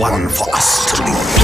one for us to lead.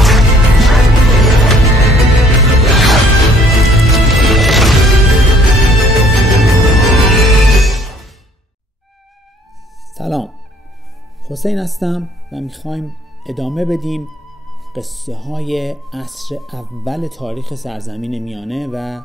سلام حسین هستم و می‌خوایم ادامه بدیم قصه های عصر اول تاریخ سرزمین میانه و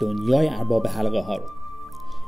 دنیای ارباب حلقه ها رو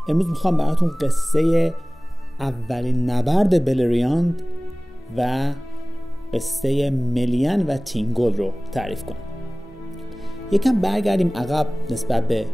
امروز می‌خوام براتون قصه اولین نبرد بلریاند و قصه ملین و تینگول رو تعریف کنم. یکم برگردیم عقب نسبت به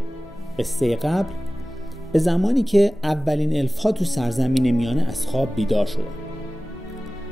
قصه قبل. به زمانی که اولین الف ها تو سرزمین میانه از خواب بیدار شدن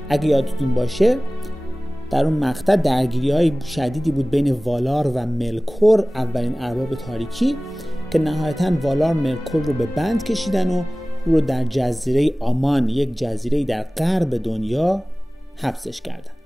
اگه یادتون باشه در اون مقطع درگیری های شدیدی بود بین والار و ملکور اولین ارباب تاریکی که نهایتا والار ملکور رو به بند کشیدن و او رو در جزیره آمان یک جزیره در غرب دنیا حبسش کردن.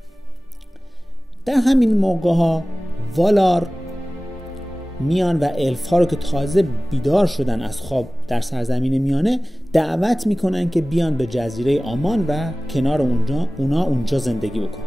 در همین موقع ها والار میان و الف ها رو که تازه بیدار شدن از خواب در سرزمین میانه دعوت می‌کنن که بیان به جزیره آمان و کنار اونجا اونا اونجا زندگی بکنن.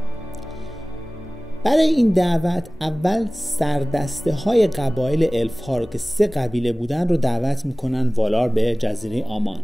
برای این دعوت اول سردسته های قبایل الف ها رو که سه قبیله بودن رو دعوت می‌کنن والار به جزیره آمان.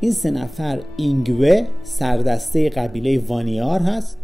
این سه نفر اینگوه سردسته قبیله وانیار هست.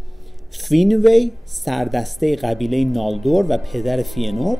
فینوی سردسته قبیله نالدور و پدر فینور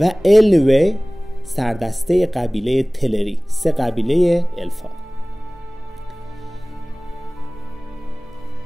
و الوی سردسته قبیله تلری سه قبیله الفا.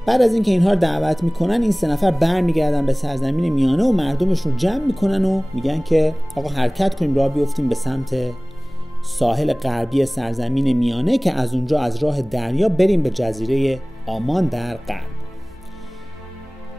بعد از اینکه اینها رو دعوت می‌کنن این سه نفر برمیگردن به سرزمین میانه و مردمشون رو جمع می‌کنن و میگن که آقا حرکت کنیم راه بیفتیم به سمت ساحل غربی سرزمین میانه که از اونجا از راه دریا بریم به جزیره آمان در غرب.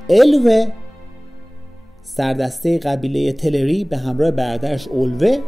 الوه سردسته قبیله تلری به همراه برادرش اولوه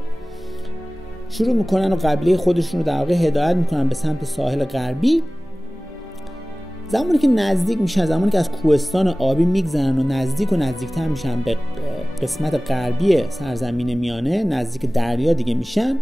شروع می‌کنن و قبیله خودشون رو در واقع هدایت می‌کنن به سمت ساحل غربی. زمانی که نزدیک میشن زمانی که از کوهستان آبی میگذرن و نزدیک و نزدیکتر میشن به قسمت غربی سرزمین میانه نزدیک دریا دیگه میشن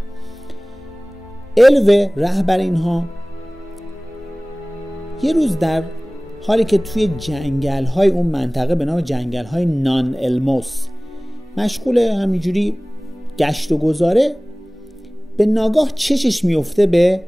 الوه رهبر اینها یه روز در حالی که توی جنگل های اون منطقه به نام جنگل های نان الموس مشغول همینجوری گشت و گذاره به ناگاه چشش میفته به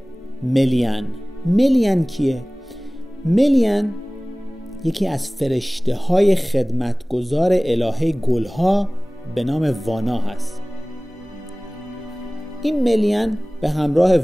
ملیان ملیان کیه؟ ملیان یکی از فرشته های خدمتگزار الهه گلها به نام وانا هست این ملیان به همراه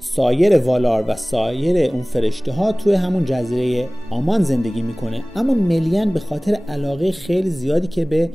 سایر والار و سایر اون فرشته ها توی همون جزیره آمان زندگی می‌کنه. اما ملیان به خاطر علاقه خیلی زیادی که به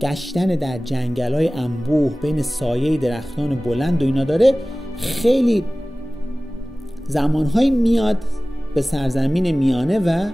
گشتن در جنگل های انبوه بین سایه درختان بلند و اینا داره خیلی زمانهایی میاد به سرزمین میانه و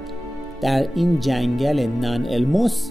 در این جنگل نان الموس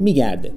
میگرده.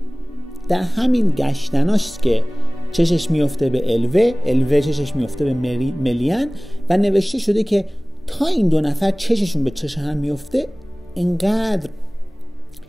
در همین گشتناش که چشش میفته به الوه الوه چشش میفته به ملیان و نوشته شده که تا این دو نفر چششون به چش هم میفته انقدر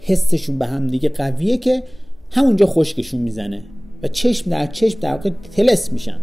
حسشون به هم دیگه قویه که همونجا خشکشون می‌زنه و چشم در چشم در واقع تلس میشن.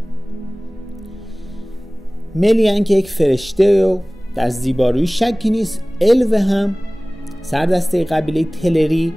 ملیان که یک فرشته و در زیبارویی شکی نیست الوه هم سردسته قبیله تلری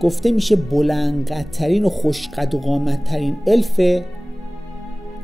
گفته میشه بلندقدترین و خوشقد و قامتترین الف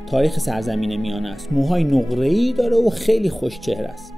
تاریخ سرزمین میانه است. موهای نقره‌ای داره و خیلی خوش چهره است.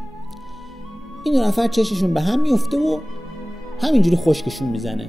این دو نفر چششون به هم میفته و همینجوری خشکشون می‌زنه.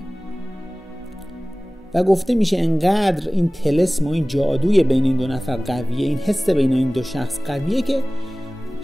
و گفته میشه انقدر این تلسم و این جادوی بین این دو نفر قویه این حس بین این دو شخص قویه که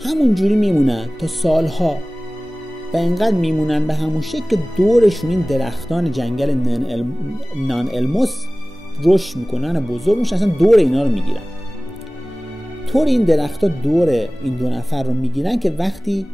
همونجوری میمونن تا سالها و انقدر میمونن به همون شکل که دورشون این درختان جنگل نان الموس رشد می‌کنن و بزرگ میشن اصلا دور اینا رو می‌گیرن. طور این درختها دور این دو نفر رو می‌گیرن که وقتی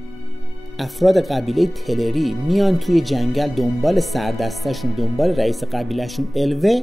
افراد قبیله تلری میان توی جنگل دنبال سردستشون دنبال رئیس قبیلهشون الوه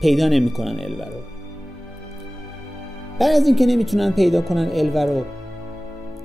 پیدا نمی‌کنن الوه رو. بعد از اینکه نمی‌تونن پیدا کنن الوه رو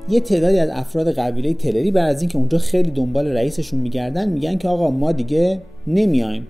یه تعدادی از افراد قبیله تلری بعد از اینکه اونجا خیلی دنبال رئیسشون میگردن میگن که آقا ما دیگه نمیایم.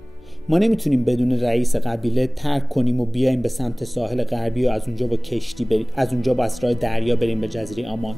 ما نمی‌تونیم بدون رئیس قبیله ترک کنیم و بیایم به سمت ساحل غربی و از اونجا با کشتی بریم از اونجا با اسرای دریا بریم به جزیره آمان.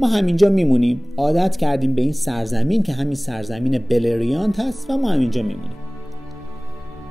ما همینجا میمونیم. عادت کردیم به این سرزمین که همین سرزمین بلریانت هست و ما همینجا میمونیم.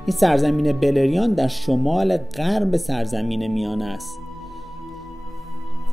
این سرزمین بلریان در شمال غرب سرزمین میانه است.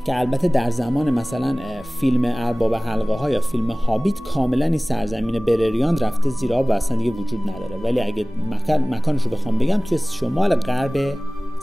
که البته در زمان مثلا فیلم ارباب حلقه ها یا فیلم هابیت کاملا این سرزمین بلریان رفته زیر آب و اصلا دیگه وجود نداره. ولی اگه مکان مکانش رو بخوام بگم توی شمال غرب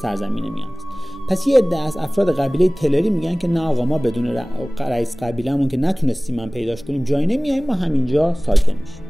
سرزمین میان. است پس یه عده از افراد قبیله تلری میگن که نه آقا ما بدون رئیس قبیلهمون که نتونستیم من پیداش کنیم جایی نمیاییم ما همینجا ساکن میشیم.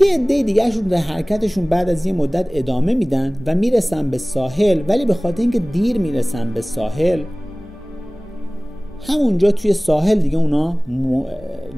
یه عده دیگهشون در حرکتشون بعد از یه مدت ادامه میدن و می‌رسن به ساحل ولی به خاطر اینکه دیر می‌رسن به ساحل همونجا توی ساحل دیگه اونا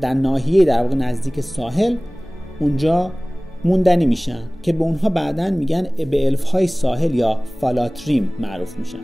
در ناحیه در واقع نزدیک ساحل اونجا موندنی میشن که به اونها بعدا میگن به الف های ساحل یا فالاتریم معروف میشن.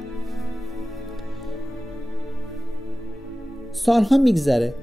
سالها میگذره.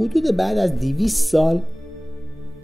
حدود بعد از دیویس سال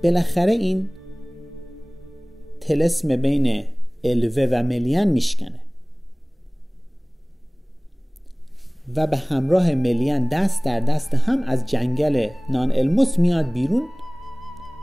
بالاخره این تلسم بین الوه و ملین میشکنه. و به همراه ملین دست در دست هم از جنگل نان الموس میاد بیرون.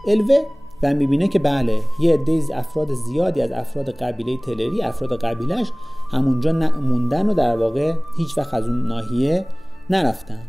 الوه و می‌بینه که بله یه عده افراد زیادی از افراد قبیله تلری افراد قبیلش همونجا موندن و در واقع هیچ وقت از اون ناحیه نرفتن.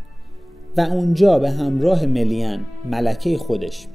و اونجا به همراه ملین ملکه خودش.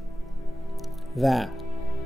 و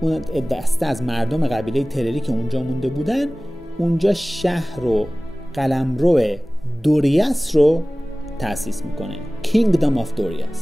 اون دسته از مردم قبیله تلری که اونجا مونده بودن اونجا شهر و قلمرو دوریاس رو تأسیس می‌کنه. Kingdom of Dorias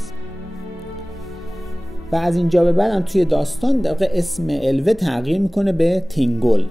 و از اینجا به بعدم توی داستان در اسم الوه تغییر می‌کنه به تینگول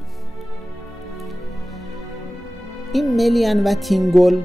این ملین و تینگول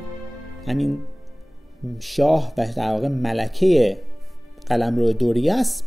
همین شاه و در واقع ملکه قلمرو دوریاس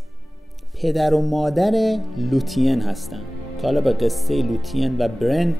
پدر و مادر لوتین هستن. که حالا به قصه لوتین و برن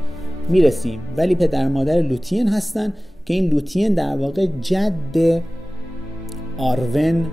می‌رسیم ولی پدر و مادر لوتین هستن که این لوتین در واقع جد آرون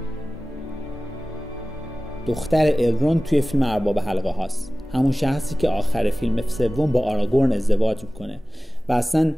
دختر الروند توی فیلم ارباب حلقه هاست. همون شخصی که آخر فیلم سوم با آراگورن ازدواج می‌کنه. و اصلا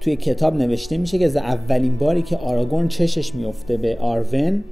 توی کتاب نوشته میشه که از اولین باری که آراگورن چشش میفته به آرون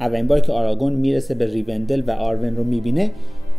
اولین باری که آراگورن می‌رسه به ریوندل و آرون رو می‌بینه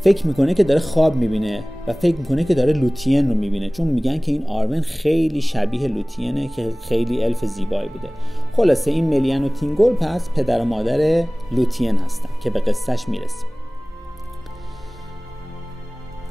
فکر می‌کنه که داره خواب می‌بینه و فکر می‌کنه که داره لوتین رو می‌بینه چون میگن که این آرون خیلی شبیه لوتینه که خیلی الف زیبایی بوده. خلاصه این ملین و تینگول پس پدر و مادر لوتین هستن که به قصهش می‌رسیم.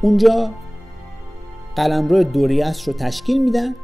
اونجا قلمرو دوریاس رو تشکیل میدن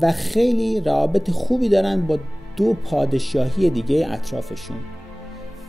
و خیلی روابط خوبی دارن با دو پادشاهی دیگه اطرافشون.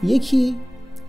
یکی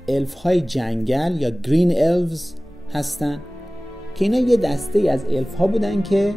الف های جنگل یا گرین الفز هستن که اینا یه دسته از الف ها بودن که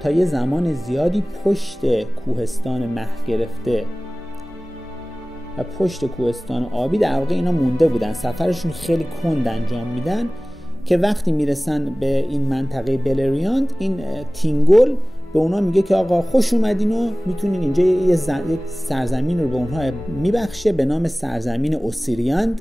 تا یه زمان زیادی پشت کوهستان مه گرفته و پشت کوهستان آبی در واقع اینا مونده بودن. سفرشون خیلی کند انجام میدن که وقتی می‌رسن به این منطقه بلریاند این تینگول به اونا میگه که آقا خوش اومدین و می‌تونین اینجا یه سرزمین رو به اونها میبخشه به نام سرزمین اوسیریاند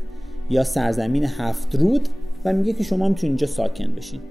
یا سرزمین هفت رود و میگه که شما می‌تونین اینجا ساکن بشین.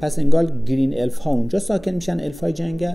پس انگار گرین الف ها اونجا ساکن میشن الف های جنگل.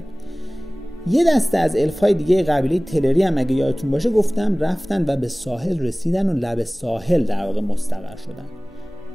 یه دسته از الف های دیگه قبیله تلری هم اگه یادتون باشه گفتم رفتن و به ساحل رسیدن و لب ساحل در واقع مستقر شدن.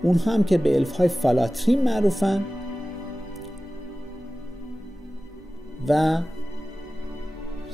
اونها هم که به الف های فالاترین معروفن و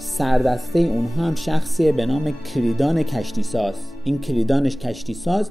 سردسته اونها هم شخصی به نام کریدان کشتی ساز این کریدانش کشتی ساز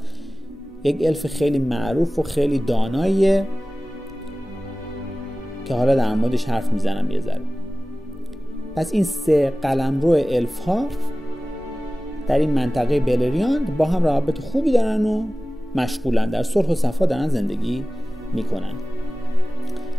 یک الف خیلی معروف و خیلی داناییه که حالا در موردش حرف می‌زنم یه ذره. پس این سه قلمرو الف ها در این منطقه بلریاند با هم روابط خوبی دارن و مشغولن. در صلح و صفا دارن زندگی می‌کنن.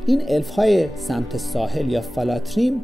این الف های سمت ساحل یا فالاتریم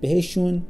بهشون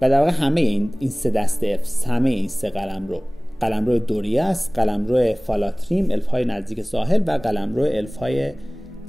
و در واقع همه این این سه دسته الف همه این سه قلم رو قلم رو دوریاس قلم رو فالاتریم الف های نزدیک ساحل و قلم رو الف های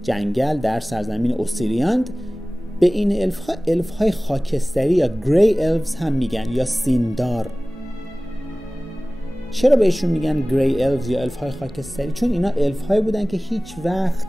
جنگل در سرزمین اوسیریاند به این الف ها الف های خاکستری یا گری الفز هم میگن یا سیندار. چرا بهشون میگن گری الفز یا الف های خاکستری؟ چون اینا الف های بودن که هیچ وقت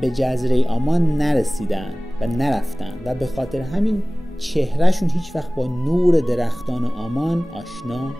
به جزیره آمان نرسیدن و نرفتن و به خاطر همین چهرهشون هیچ وقت با نور درختان آمان آشنا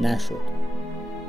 نشد.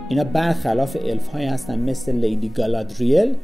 اینا برخلاف الف های هستن مثل لیدی گالادریل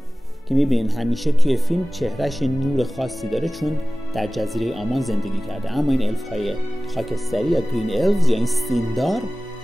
که می‌بینین همیشه توی فیلم چهرهش نور خاصی داره چون در جزیره آمان زندگی کرده. اما این الف های خاکستری یا گرین الفز یا این سیندار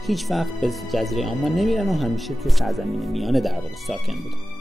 هیچ وقت به جزیره آمان نمیرن و همیشه توی سرزمین میانه در واقع ساکن بودن.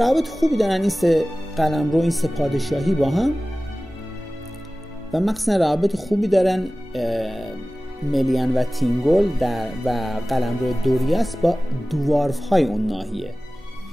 روابط خوبی دارن این سه قلم رو این سه پادشاهی با هم. و مخصوصا روابط خوبی دارن ملیان و تینگول در و قلمرو دوریاس با دوارف های اون ناحیه.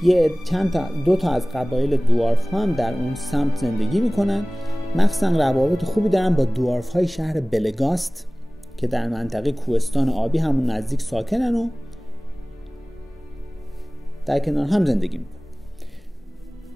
یه چند تا دو تا از قبایل دوارف ها هم در اون سمت زندگی می‌کنن. مخصوصا روابط خوبی دارن با دوارف های شهر بلگاست که در منطقه کوهستان آبی همون نزدیک ساکنن و در کنار هم زندگی می‌کنن.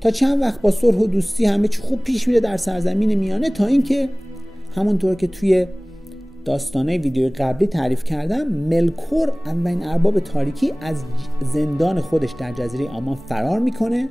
تا چند وقت با صلح و دوستی همه چی خوب پیش میره در سرزمین میانه تا اینکه همونطور که توی داستانه ویدیو قبلی تعریف کردم ملکور اولین ارباب تاریکی از زندان خودش در جزیره آمان فرار می‌کنه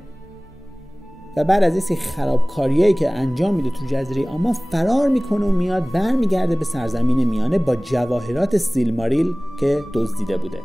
و بعد از این خرابکاریایی که انجام میده تو جزیره آمان فرار می‌کنه و میاد برمیگرده به سرزمین میانه با جواهرات سیلماریل که دزدیده بوده.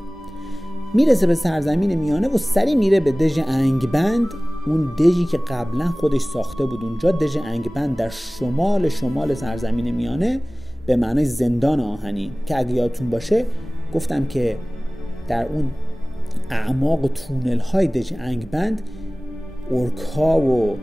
می‌رسه به سرزمین میانه و سری میره به دژ انگبند. اون دژی که قبلا خودش ساخته بود اونجا دژ انگبند در شمال شمال سرزمین میانه به معنای زندان آهنی. که اگه یادتون باشه گفتم که در اون اعماق و تونل های دژ انگبند اورکا و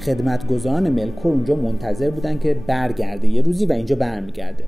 خدمتگزاران ملکور اونجا منتظر بودن که برگرده یه روزی و اینجا برمیگرده.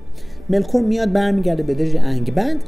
ملکور میاد برمیگرده به دژ انگبند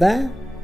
و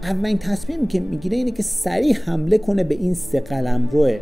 اولین تصمیم که می‌گیره اینه که سریع حمله کنه به این سه قلمرو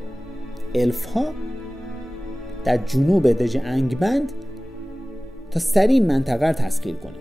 الف ها در جنوب دژ انگبند تا سریع منطقه رو تسخیر کنه.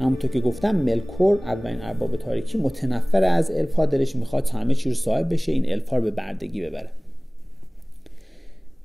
همونطور که گفتم ملکور اولین ارباب تاریکی متنفر از الفا دلش می‌خواد همه چی رو صاحب بشه این الفا رو به بردگی ببره.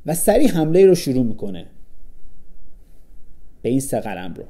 و سریع حمله رو شروع می‌کنه به این سه قلم رو.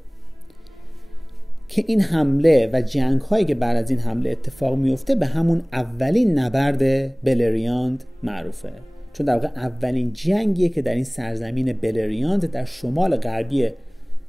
که این حمله و جنگ هایی که بعد از این حمله اتفاق میفته به همون اولین نبرد بلریاند معروفه. چون در واقع اولین جنگیه که در این سرزمین بلریاند در شمال غربی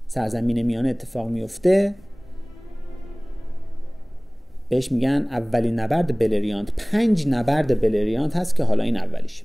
سرزمین میانه اتفاق میفته بهش میگن اولین نبرد بلریاند. پنج نبرد بلریاند هست که حالا این اولیش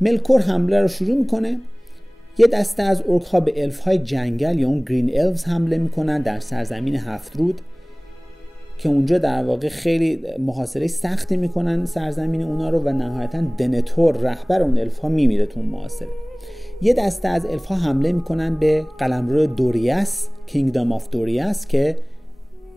ملکور حمله رو شروع می‌کنه. یه دسته از ارک ها به الف های جنگل یا اون Green Elves حمله می‌کنن در سرزمین هفت رود که اونجا در واقع خیلی محاصره سختی می‌کنن سرزمین اونا رو و نهایتا دنتور رهبر اون الف ها میمیره تو اون محاصره. یه دسته از الف ها حمله می‌کنن به قلمرو دوریاس Kingdom of Doriath که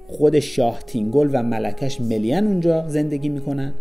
خود شاه تینگل و ملکش ملین اونجا زندگی می‌کنن.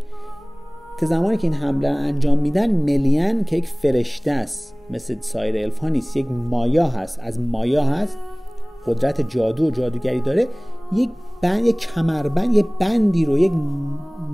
که زمانی که این حمله انجام میدن ملین که یک فرشته است. مثل سایر الف ها نیست. یک مایا هست. از مایا هست. قدرت جادو و جادوگری داره. یک بند یک کمربند یک بندی رو یک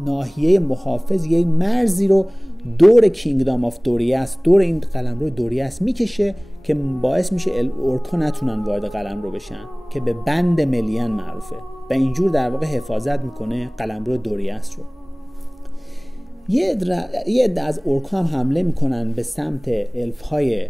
ناحیه محافظ یک مرزی رو دور کینگدام آف دوریاس دور این قلم رو دوریاس می‌کشه که باعث میشه اورکا نتونن وارد قلم رو بشن که به بند ملین معروفه. و اینجور در واقع حفاظت می‌کنه قلم رو دوریاس رو. یه عده از اورکا هم حمله می‌کنن به سمت الف های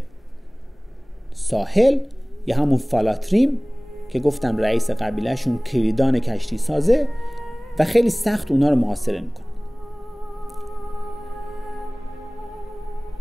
ساحل یا همون فالاتریم که گفتم رئیس قبیلهشون کریدان کشتی سازه و خیلی سخت اونا رو محاصره می‌کنه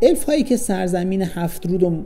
الف هایی که سرزمین هفت رود و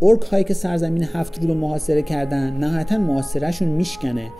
اورک هایی که سرزمین هفت رود رو محاصره کردن نهایتا محاصرهشون میشکنه.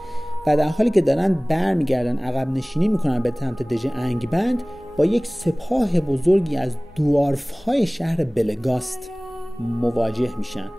و در حالی که دارن برمیگردن عقب نشینی می‌کنن به سمت دژ انگبند با یک سپاه بزرگی از دوارف های شهر بلگاست مواجه میشن.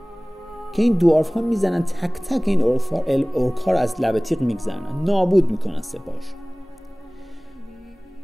که این دوارف ها می‌زنن تک تک این اورک ها رو از لب تیغ میگذرنن نابود می‌کنن سپاهش.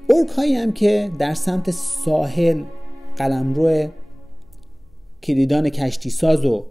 اورک هایی هم که در سمت ساحل قلمرو کلیدان کشتی ساز و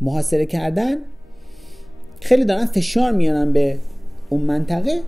محاصره کردن خیلی دارن فشار میانن به اون منطقه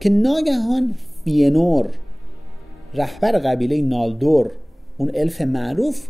که ناگهان فینور رهبر قبیله نالدور اون الف معروف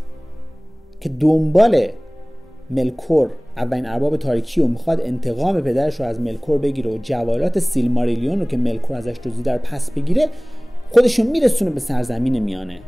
که دنبال ملکور اولین ارباب تاریکی و می‌خواد انتقام پدرش رو از ملکور بگیره و جواهرات سیلماریلیون رو که ملکور ازش دزدیده در پس بگیره خودشون میرسونه به سرزمین میانه.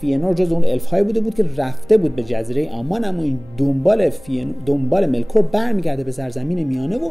فینور جز اون الف هایی بوده بود که رفته بود به جزیره آمان اما این دنبال فین... دنبال ملکور برمیگرده به سرزمین میانه و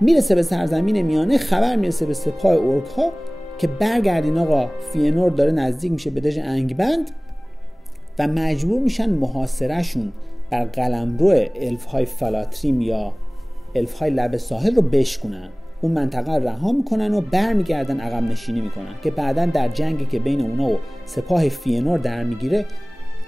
می‌رسه به سرزمین میانه. خبر می‌رسه به سپاه اورک ها که برگردین آقا فینور داره نزدیک میشه به دژ انگبند و مجبور میشن محاصرهشون بر قلمرو الف های فلاتریم یا الف های لب ساحل رو بشکنن اون منطقه رو رها می‌کنن و برمیگردن عقب نشینی می‌کنن که بعدا در جنگی که بین اونا و سپاه فینور در می‌گیره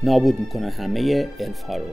نابود می‌کنن همه الف رو.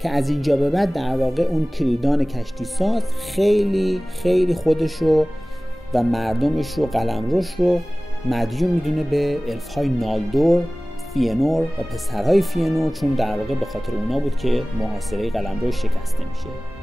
که از اینجا به بعد در واقع اون کریدان کشتی ساز خیلی خیلی خودش رو و مردمش رو قلمروش رو مدیون می‌دونه به الف های نالدور فینور و پسرهای فینور چون در واقع به خاطر اونا بود که محاصره قلمرو شکسته میشه.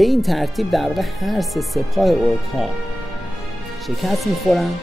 به این ترتیب در واقع هر سه سپاه اورک ها شکست می‌خورن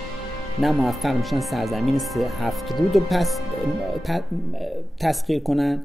نه موفق میشن سرزمین هفت رود رو پس تسخیر کنن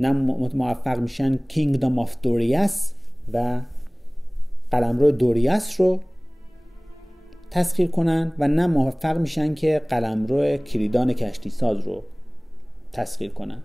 نه موفق میشن کینگدام آف دوریاس و قلمرو دوریاس رو تسخیر کنن و نه موفق میشن که قلمرو کلیدان کشتی ساز رو تسخیر کنن.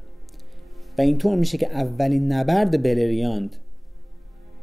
و اینطور میشه که اولین نبرد بلریاند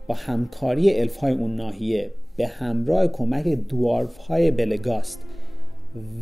با همکاری الف های اون ناحیه به همراه کمک دوارف های بلگاست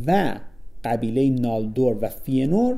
و قبیله نالدور و فینور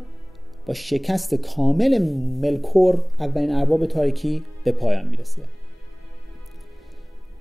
با شکست کامل ملکور اولین ارباب تاریکی به پایان می‌رسه.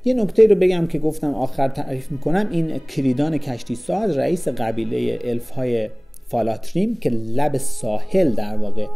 یه نکته رو بگم که گفتم آخر تعریف می‌کنم. این کریدان کشتی ساز رئیس قبیله الف های فالاتریم که لب ساحل در واقع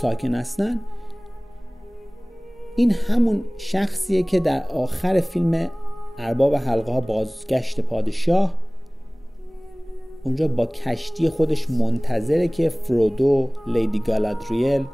ساکن هستن این همون شخصیه که در آخر فیلم ارباب حلقه بازگشت پادشاه. اونجا با کشتی خودش منتظره که فرودو لیدی گالادریل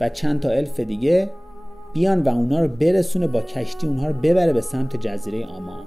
و چند تا الف دیگه بیان و اونا رو برسونه با کشتی اونها رو ببره به سمت جزیره آمان.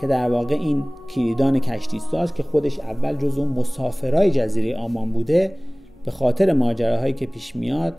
که در واقع این کلیدان کشتی ساز که خودش اول جزو مسافرای جزیره آمان بوده به خاطر ماجراهایی که پیش میاد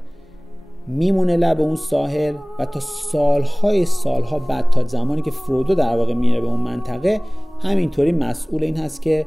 میمونه لب اون ساحل و تا سالهای سالها بعد تا زمانی که فرودو در واقع میره به اون منطقه همینطوری مسئول این هست که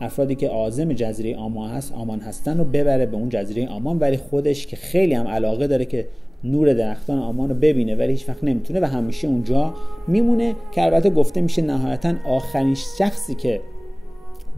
افرادی که عازم جزیره آمان هست آمان هستن رو ببره به اون جزیره آمان ولی خودش که خیلی هم علاقه داره که نور درختان آمان رو ببینه ولی هیچ وقت نمی‌تونه و همیشه اونجا میمونه که البته گفته میشه نهایتا آخرین شخصی که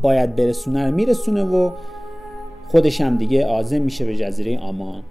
باید برسونه رو میرسونه و خودش هم دیگه عازم میشه به جزیره آمان.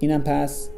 اینم پس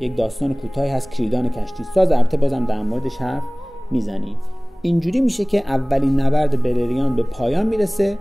یک داستان کوتاهی هست کریدان کشتی. ساز البته بازم در موردش حرف می‌زنیم. اینجوری میشه که اولین نبرد بلریان به پایان می‌رسه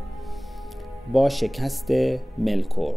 با شکست ملکور.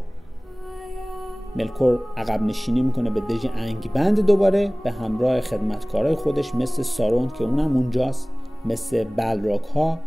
ملکور عقب نشینی می‌کنه به دژ انگبند دوباره به همراه خدمتکارای خودش مثل ساروند که اونم اونجاست مثل بلراک ها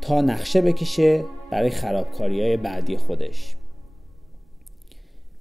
تا نقشه بکشه برای خرابکاری های بعدی خودش.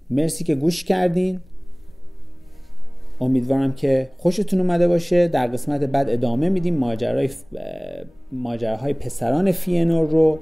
مرسی که گوش کردین. امیدوارم که خوشتون اومده باشه. در قسمت بعد ادامه میدیم. ماجرای ماجراهای پسران فینور رو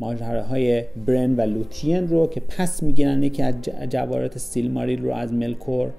ماجراهای برن و لوتین رو که پس می‌گیرن. یکی از جواهرات سیلماریل رو از ملکور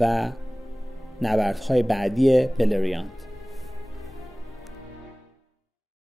و نبردهای بعدی بلریاند